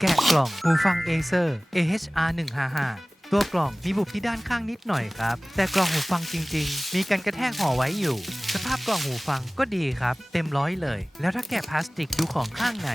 แกะกล่องหูฟัง Acer AHR 155ตัวกล่องมีบุบที่ด้านข้างนิดหน่อยครับ แต่กล่องหูฟังจริง ๆ มีการกระแทกห่อไว้อยู่ สภาพกล่องหูฟังก็ดีครับ เต็มร้อยเลย แล้วถ้าแกะพลาสติกดูของข้างใน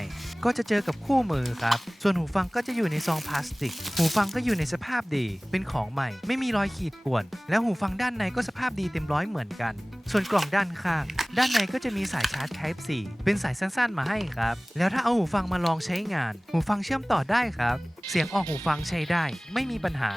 ก็จะเจอกับคู่มือครับ ส่วนหูฟังก็จะอยู่ในซองพลาสติก หูฟังก็อยู่ในสภาพดี เป็นของใหม่ ไม่มีรอยขีดข่วน แล้วหูฟังด้านในก็สภาพดีเต็มร้อยเหมือนกัน ส่วนกล่องด้านข้าง ด้านในก็จะมีสายชาร์จ Type C เป็นสายสั้นๆมาให้ครับ แล้วถ้าเอาหูฟังมาลองใช้งาน หูฟังเชื่อมต่อได้ครับ เสียงออกหูฟังใช้ได้ ไม่มีปัญหา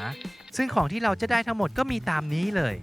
ซึ่งของที่เราจะได้ทั้งหมดก็มีตามนี้เลย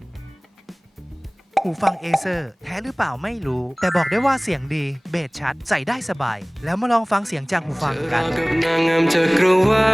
หูฟัง Acer แท้หรือเปล่าไม่รู้ แต่บอกได้ว่าเสียงดีเบสชัดใส่ได้สบาย แล้วมาลองฟังเสียงจากหูฟังกันเจอเรากับนางงามจักรวา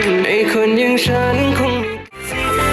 ลไอ้คนอย่างฉันคงมี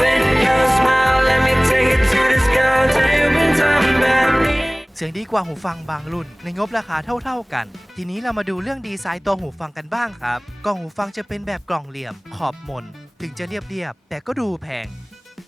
When you smile let me take it to the sky เธออยู่เป็นทำแบบนี้เสียงดีกว่าหูฟังบางรุ่น ในงบราคาเท่าๆกัน ทีนี้เรามาดูเรื่องดีไซน์ตัวหูฟังกันบ้างครับ กล่องหูฟังจะเป็นแบบกล่องเหลี่ยม ขอบมน ถึงจะเรียบๆแต่ก็ดูแพง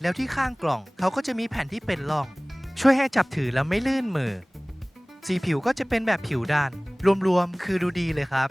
แล้วที่ข้างกล่องเขาก็จะมีแผ่นที่เป็นร่อง ช่วยให้จับถือแล้วไม่ลื่นมือ สีผิวก็จะเป็นแบบผิวด้าน รวมๆ คือดูดีเลยครับ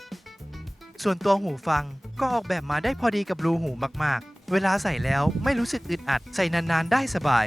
ส่วนตัวหูฟังก็ออกแบบมาได้พอดีกับรูหูมากๆ เวลาใส่แล้วไม่รู้สึกอึดอัดใส่นานๆ ได้สบาย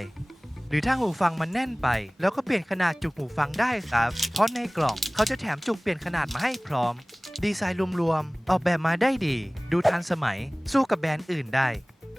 หรือถ้าหูฟังมันแน่นไป แล้วก็เปลี่ยนขนาดจุกหูฟังได้ครับ เพราะในกล่องเขาจะแถมจุกเปลี่ยนขนาดมาให้พร้อม ดีไซน์รวมๆ ออกแบบมาได้ดี ดูทันสมัย สู้กับแบรนด์อื่นได้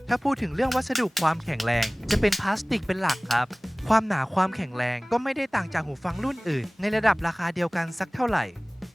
ถ้าพูดถึงเรื่องวัสดุความแข็งแรง จะเป็นพลาสติกเป็นหลักครับ ความหนาความแข็งแรงก็ไม่ได้ต่างจากหูฟังรุ่นอื่น ในระดับราคาเดียวกันสักเท่าไหร่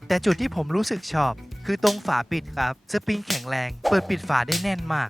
แต่จุดที่ผมรู้สึกชอบ คือตรงฝาปิดครับ สปริงแข็งแรง เปิดปิดฝาได้แน่นมาก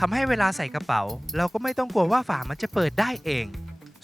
ทำให้เวลาใส่กระเป๋า เราก็ไม่ต้องกลัวว่าฝามันจะเปิดได้เอง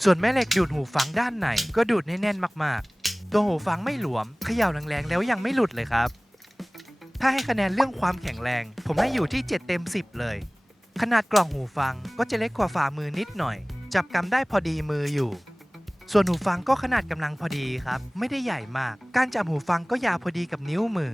ส่วนแม่เหล็กดูดหูฟังด้านในก็ดูดแน่นๆมากๆ ตัวหูฟังไม่หลวมเขย่าแรงๆแล้วยังไม่หลุดเลยครับ ถ้าให้คะแนนเรื่องความแข็งแรง ผมให้อยู่ที่ 7 เต็ม 10 เลย ขนาดกล่องหูฟังก็จะเล็กกว่าฝ่ามือนิดหน่อย จับกำได้พอดีมืออยู่ ส่วนหูฟังก็ขนาดกำลังพอดีครับ ไม่ได้ใหญ่มาก การจับหูฟังก็ยาวพอดีกับนิ้วมือ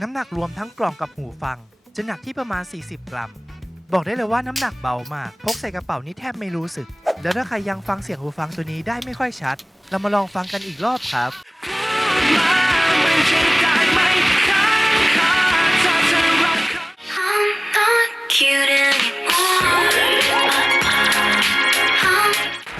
น้ำหนักรวมทั้งกล่องกับหูฟัง จะหนักที่ประมาณ 40 กรัม บอกได้เลยว่าน้ำหนักเบามาก พกใส่กระเป๋านี่แทบไม่รู้สึก แล้วถ้าใครยังฟังเสียงหูฟังตัวนี้ได้ไม่ค่อยชัด เรามาลองฟังกันอีกรอบครับ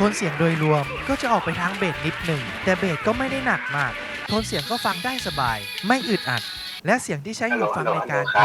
นเสียงโดยรวมก็จะออกไปทางเบสนิดหนึ่ง แต่เบสก็ไม่ได้หนักมาก โทนเสียงก็ฟังได้สบาย ไม่อึดอัด และเสียงที่ใช้หูฟังในการโทร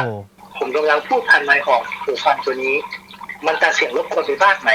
ผมกำลังพูดผ่านไมค์ของหูฟังตัวนี้ มันจะเสียงรบกวนไปบ้างไหม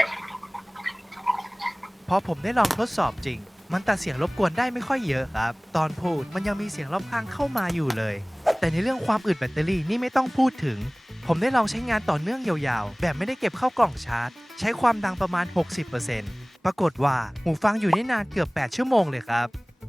พอผมได้ลองทดสอบจริง มันตัดเสียงรบกวนได้ไม่ค่อยเยอะครับ ตอนพูดมันยังมีเสียงรอบข้างเข้ามาอยู่เลย แต่ในเรื่องความอึดแบตเตอรี่นี่ไม่ต้องพูดถึง ผมได้ลองใช้งานต่อเนื่องยาวๆ แบบไม่ได้เก็บเข้ากล่องชาร์จ ใช้ความดังประมาณ 60% ปรากฏว่าหูฟังอยู่ได้นานเกือบ 8 ชั่วโมงเลยครับ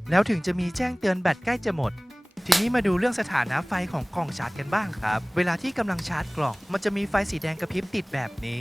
แล้วถึงจะมีแจ้งเตือนแบตใกล้จะหมด ทีนี้มาดูเรื่องสถานะไฟของกล่องชาร์จกันบ้างครับ เวลาที่กำลังชาร์จกล่อง มันจะมีไฟสีแดงกระพริบติดแบบนี้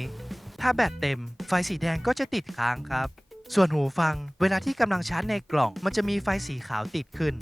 ถ้าแบตเต็ม ไฟสีแดงก็จะติดค้างครับ ส่วนหูฟัง เวลาที่กำลังชาร์จในกล่อง มันจะมีไฟสีขาวติดขึ้น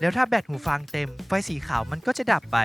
แล้วถ้าแบตหูฟังเต็ม ไฟสีขาวมันก็จะดับไป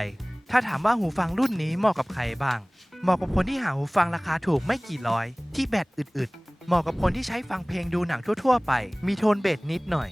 ถ้าถามว่าหูฟังรุ่นนี้เหมาะกับใครบ้าง เหมาะกับคนที่หาหูฟังราคาถูกไม่กี่ร้อย ที่แบตอึดๆ เหมาะกับคนที่ใช้ฟังเพลงดูหนังทั่ว ๆ ไป มีโทนเบสนิดหน่อย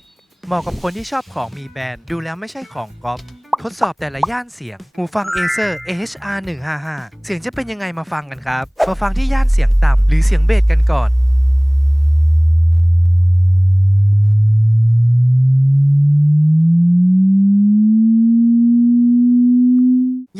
เหมาะกับคนที่ชอบของมีแบรนด์ดูแล้วไม่ใช่ของก๊อปทดสอบแต่ละย่านเสียง หูฟัง Acer AHR 155 เสียงจะเป็นยังไงมาฟังกันครับ มาฟังที่ย่านเสียงต่ำหรือเสียงเบสกันก่อน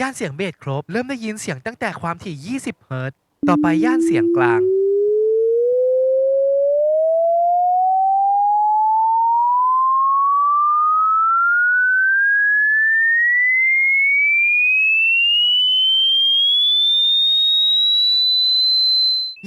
ย่านเสียงเบสครบ เริ่มได้ยินเสียงตั้งแต่ความถี่ 20 เฮิรตซ์ ต่อไปย่านเสียงกลาง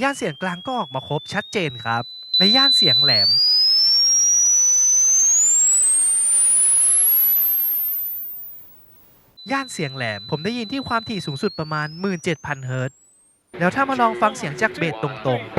ย่านเสียงกลางก็ออกมาครบชัดเจนครับ ในย่านเสียงแหลม ย่านเสียงแหลม ผมได้ยินที่ความถี่สูงสุดประมาณ 17,000 เฮิรตซ์แล้วถ้ามาลองฟังเสียงจากเบสตรงๆ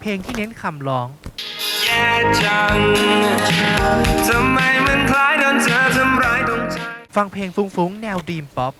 เพลงที่เน้นคำร้องแย่จังทำไมมันคล้ายโดนเธอทำร้ายตรงใจ ฟังเพลงฟุ้งๆ แนวดีมป๊อป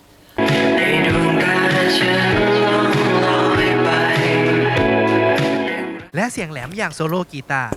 และเสียงแหลมอย่างโซโล่กีตาร์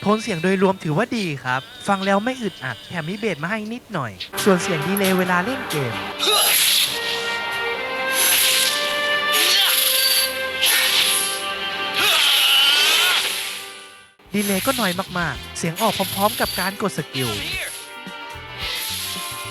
โทนเสียงโดยรวมถือว่าดีครับ ฟังแล้วไม่อึดอัด แถมมีเบสมาให้นิดหน่อย ส่วนเสียงดีเลย์เวลาเล่นเกม ดีเลย์ก็น้อยมากๆ เสียงออกพร้อมๆ กับการกดสกิล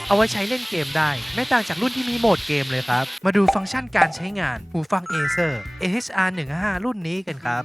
เอาไว้ใช้เล่นเกมได้ ไม่ต่างจากรุ่นที่มีโหมดเกมเลยครับ มาดูฟังก์ชันการใช้งานหูฟัง Acer AHR 155รุ่นนี้กันครับ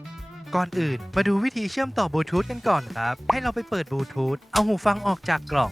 ก่อนอื่น มาดูวิธีเชื่อมต่อบลูทูธกันก่อนครับ ให้เราไปเปิดบลูทูธเอาหูฟังออกจากกล่อง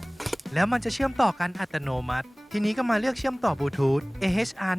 แล้วมันจะเชื่อมต่อกันอัตโนมัติ ทีนี้ก็มาเลือกเชื่อมต่อบลูทูธ AHR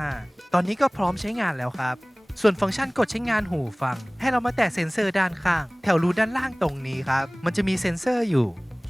155ตอนนี้ก็พร้อมใช้งานแล้วครับ ส่วนฟังก์ชันกดใช้งานหูฟัง ให้เรามาแตะเซ็นเซอร์ด้านข้าง แถวรูด้านล่างตรงนี้ครับ มันจะมีเซ็นเซอร์อยู่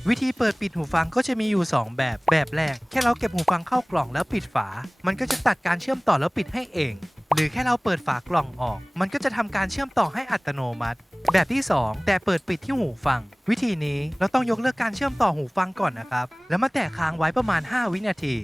วิธีเปิดปิดหูฟังก็จะมีอยู่ 2 แบบ แบบแรก แค่เราเก็บหูฟังเข้ากล่องแล้วปิดฝา มันก็จะตัดการเชื่อมต่อแล้วปิดให้เอง หรือแค่เราเปิดฝากล่องออก มันก็จะทำการเชื่อมต่อให้อัตโนมัติ แบบที่ 2 แต่เปิดปิดที่หูฟัง วิธีนี้เราต้องยกเลิกการเชื่อมต่อหูฟังก่อนนะครับ แล้วมาแตะค้างไว้ประมาณ 5 วินาที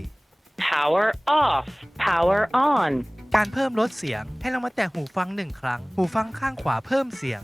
Power off. Power on. การเพิ่มลดเสียง ให้เรามาแตะหูฟังหนึ่งครั้ง หูฟังข้างขวาเพิ่มเสียง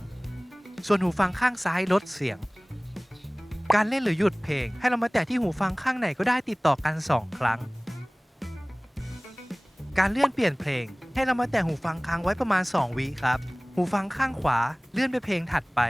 ส่วนหูฟังข้างซ้ายลดเสียง การเล่นหรือหยุดเพลง ให้เรามาแตะที่หูฟังข้างไหนก็ได้ติดต่อกัน 2 ครั้ง การเลื่อนเปลี่ยนเพลง ให้เรามาแตะหูฟังค้างไว้ประมาณ 2 วิครับ หูฟังข้างขวาเลื่อนไปเพลงถัดไป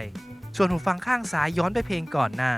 ส่วนหูฟังข้างซ้ายย้อนไปเพลงก่อนหน้า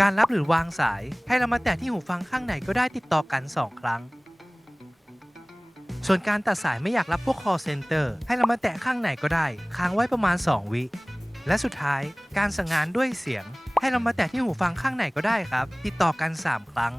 การรับหรือวางสาย ให้เรามาแตะที่หูฟังข้างไหนก็ได้ติดต่อกัน 2 ครั้ง ส่วนการตัดสายไม่อยากรับพวก call center ให้เรามาแตะข้างไหนก็ได้ ค้างไว้ประมาณ 2 วิ และสุดท้ายการสั่งงานด้วยเสียง ให้เรามาแตะที่หูฟังข้างไหนก็ได้ครับ ติดต่อกัน 3 ครั้ง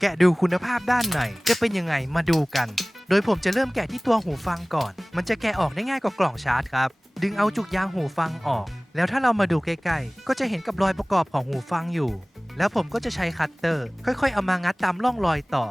แกะดูคุณภาพด้านในจะเป็นยังไงมาดูกัน โดยผมจะเริ่มแกะที่ตัวหูฟังก่อน มันจะแกะออกได้ง่ายกว่ากล่องชาร์จครับ ดึงเอาจุกยางหูฟังออก แล้วถ้าเรามาดูใกล้ๆ ก็จะเห็นกับรอยประกอบของหูฟังอยู่ แล้วผมก็จะใช้คัตเตอร์ ค่อยๆ เอามางัดตามร่องรอยต่อ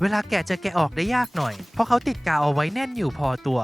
เวลาแกะจะแกะออกได้ยากหน่อย เพราะเขาติดกาวเอาไว้แน่นอยู่พอตัว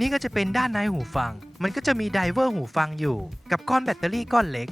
นี่ก็จะเป็นด้านในหูฟัง มันก็จะมีไดเวอร์หูฟังอยู่ กับก้อนแบตเตอรี่ก้อนเล็ก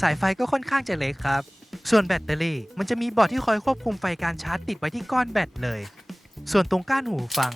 สายไฟก็ค่อนข้างจะเล็กครับ ส่วนแบตเตอรี่มันจะมีบอร์ดที่คอยควบคุมไฟการชาร์จติดไว้ที่ก้อนแบตเลย ส่วนตรงก้านหูฟัง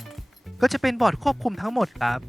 ก็จะเป็นบอร์ดควบคุมทั้งหมดครับ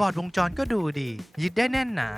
บอร์ดวงจรก็ดูดี ยึดได้แน่นหนา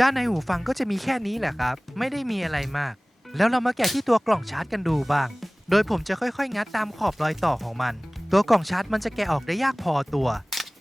ด้านในหูฟังก็จะมีแค่นี้แหละครับ ไม่ได้มีอะไรมาก แล้วเรามาแกะที่ตัวกล่องชาร์จกันดูบ้าง โดยผมจะค่อยๆ งัดตามขอบรอยต่อของมัน ตัวกล่องชาร์จมันจะแกะออกได้ยากพอตัว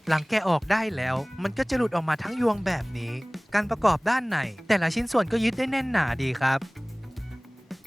หลังแกะออกได้แล้ว มันก็จะหลุดออกมาทั้งยวงแบบนี้ การประกอบด้านในแต่ละชิ้นส่วนก็ยึดได้แน่นหนาดีครับ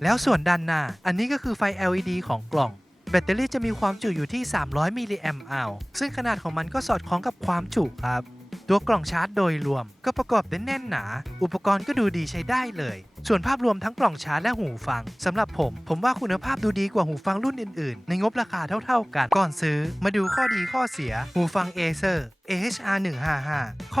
แล้วส่วนด้านหน้า อันนี้ก็คือไฟ LED ของกล่องแบตเตอรี่จะมีความจุอยู่ที่ 300 มิลลิแอมป์อซึ่งขนาดของมันก็สอดคล้องกับความจุครับ ตัวกล่องชาร์จโดยรวมก็ประกอบได้แน่นหนา อุปกรณ์ก็ดูดีใช้ได้เลย ส่วนภาพรวมทั้งกล่องชาร์จและหูฟังสำหรับผม ผมว่าคุณภาพดูดีกว่าหูฟังรุ่นอื่นๆ ในงบราคาเท่าๆกัน ก่อนซื้อมาดูข้อดีข้อเสีย หูฟัง Acer AHR 155ข้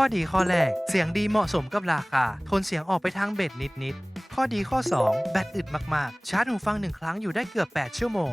อดีข้อแรก เสียงดีเหมาะสมกับราคา ทนเสียงออกไปทางเบสนิดๆ ข้อดีข้อ 2 แบตอึดมากๆ ชาร์จหูฟังหนึ่งครั้งอยู่ได้เกือบ 8 ชั่วโมง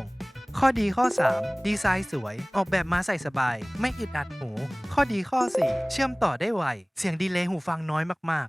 ข้อดีข้อ 3 ดีไซน์สวย ออกแบบมาใส่สบาย ไม่อึดอัดหู ข้อดีข้อ 4 เชื่อมต่อได้ไว เสียงดีเลย์หูฟังน้อยมาก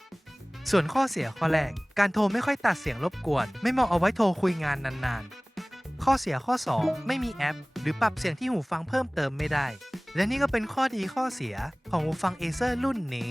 ๆ ส่วนข้อเสียข้อแรก การโทรไม่ค่อยตัดเสียงรบกวน ไม่เหมาะเอาไว้โทรคุยงานนานๆ ข้อเสียข้อ 2 ไม่มีแอป หรือปรับเสียงที่หูฟังเพิ่มเติมไม่ได้ และนี่ก็เป็นข้อดีข้อเสียของหูฟัง Acer รุ่นนี้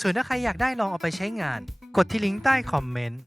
ส่วนถ้าใครอยากได้ลองเอาไปใช้งาน กดที่ลิงก์ใต้คอมเมนต์